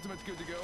ultimate's good to go.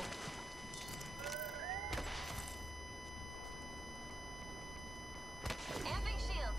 Amping shields.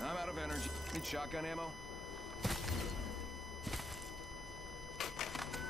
I'm out of energy. Need shotgun ammo?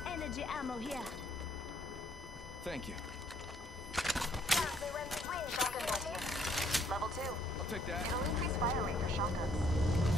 Energy ammo here. Thank you. They ran the way shotgun back here. Level two. I'll take that. It'll increase fire rate for shotguns.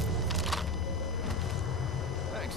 Thanks.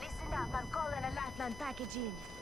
Listen up, I'm calling a lifeline package in.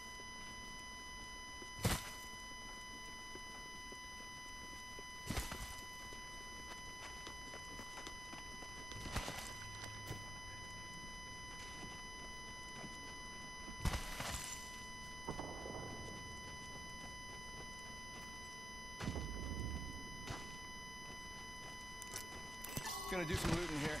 Gonna do some looting here.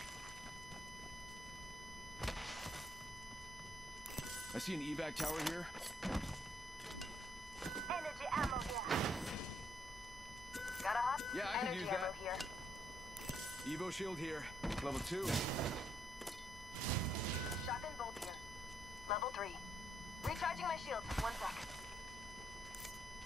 I see an evac tower here. Energy ammo here. Got a hop? Yeah, I can use ammo that. here. Evo shield here. Level two. Shotgun bolt here. Level three. Recharging my shields. One sec.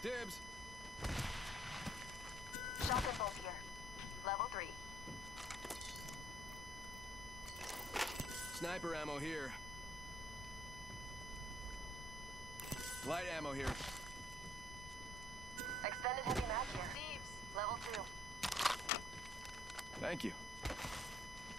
Dibs. Shotgun bolt here. Level three. Sniper ammo here. Light ammo here. Extended heavy mag here. Thieves. Level two. Thank you.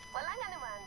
Wala nga naman.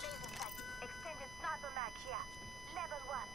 Laser sight. Extended sniper mag here. Level one.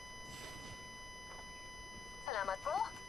Salamat po.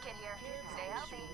Medkit here. Stay healthy.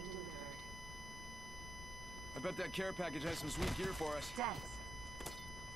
I bet that care package has some sweet gear for us. Thanks.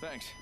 Thanks.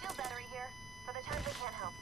Shield battery here. For the times I can't help.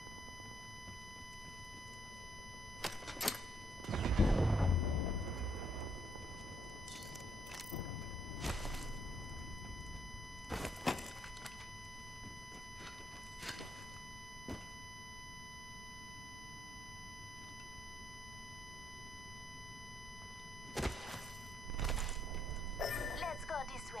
Let's go this way.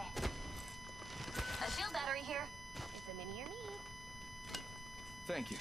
A shield battery here. Or me. Thank you.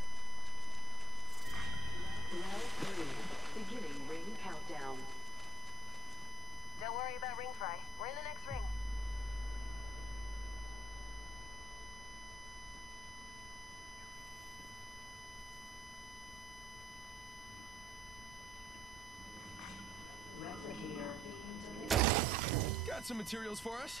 Some materials for us?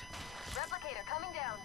Replicator coming down.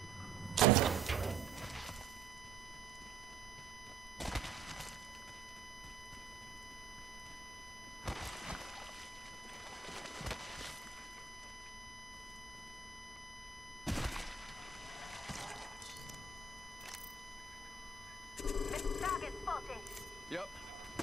Target spotted. Yep.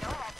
Go ahead.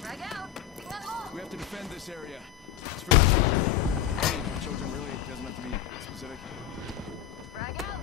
Frag out. Tingnan mo. We have to defend this area. It's for children. Hey, children, really? Doesn't have to be specific. Frag out.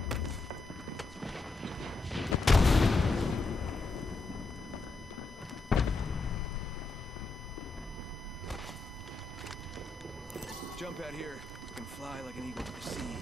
Jump out here. You can fly like an eagle to the sea.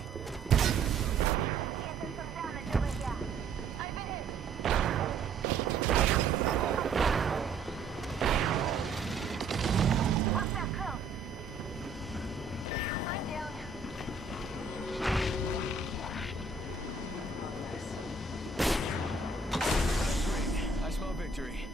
I victory.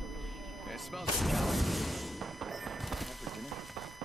It smells like?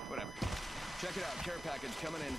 Whatever. Check it out. Care package coming in.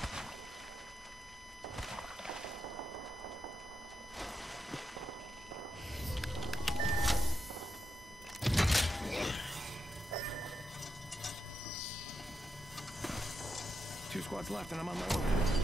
Two squads left and I'm on my own.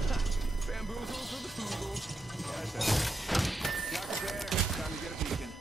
Ha! Bamboozle for the foozle. Yeah, I it. Got the banner. Time to get a beacon.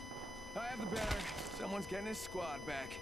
I have the banner. Someone's getting his squad back.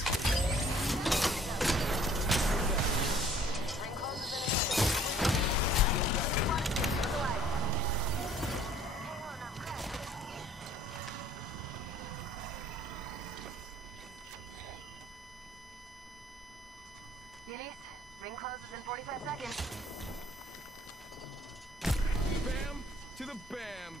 Bam! To the bam!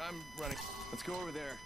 I'm running. Let's go over there.